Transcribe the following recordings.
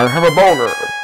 I have a boner.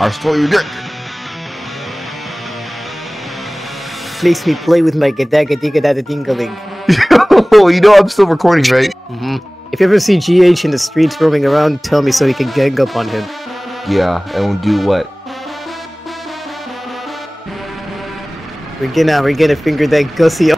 I stole your dick. Makes me play with my gadaga digga dada dingaling. oh, you know I'm still recording, right? Mm-hmm. If you ever see GH in the streets roaming around, tell me so we can gang up on him. Yeah, and we'll do what? We're gonna, we're gonna finger that gussy.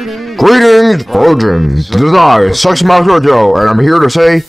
Greetings, virgins. This is I, Sex Mouth Jojo, and I'm here to say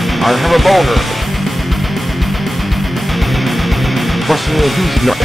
I have a boner. Busting a huge nut.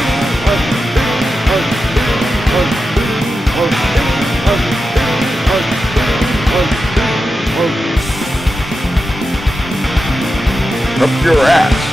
Up your ass.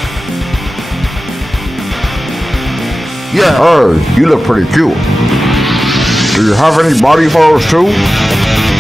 Yeah, hey, you look pretty cute. Do you have any body photos too?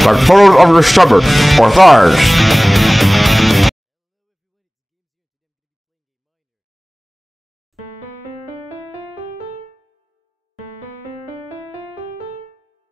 Like photos of your stomach or thighs?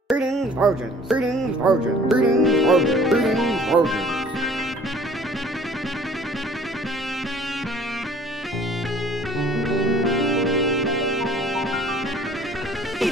Greetings, virgins. Greetings, virgins. Greetings, virgins. Greetings, virgins.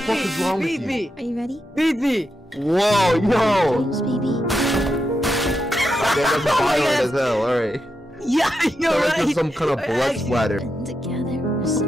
Fuck is wrong with Feed you? me! Are you ready? Feed me! Whoa, yo! Dreams, baby. That's violent oh, as hell, alright. Yeah, you're Sounds like right! some kind of blood splatter. Been together for so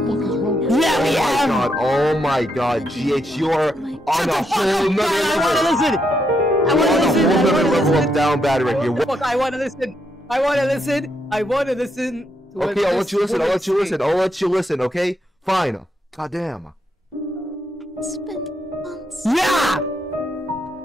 Yeah, we Oh my have! god, oh my god, GH, you're My- on a whole nother I wanna listen! I You're wanna on a listen! whole I nother wanna level listen! of down bad right here. What- Fuck, I wanna listen! I wanna listen! I wanna listen! to what Okay, I'll let you listen, I'll woman let you listen. I'll let you listen, okay? Fine. Goddamn. It's been months. Yeah!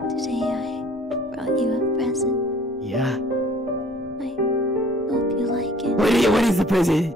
Today I brought you a present. Yeah. I hope you like it. What is, what is the present?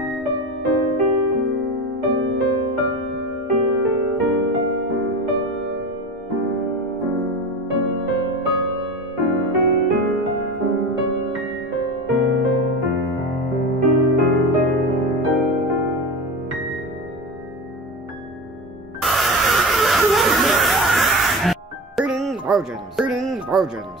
Virgins. Greetings, virgins.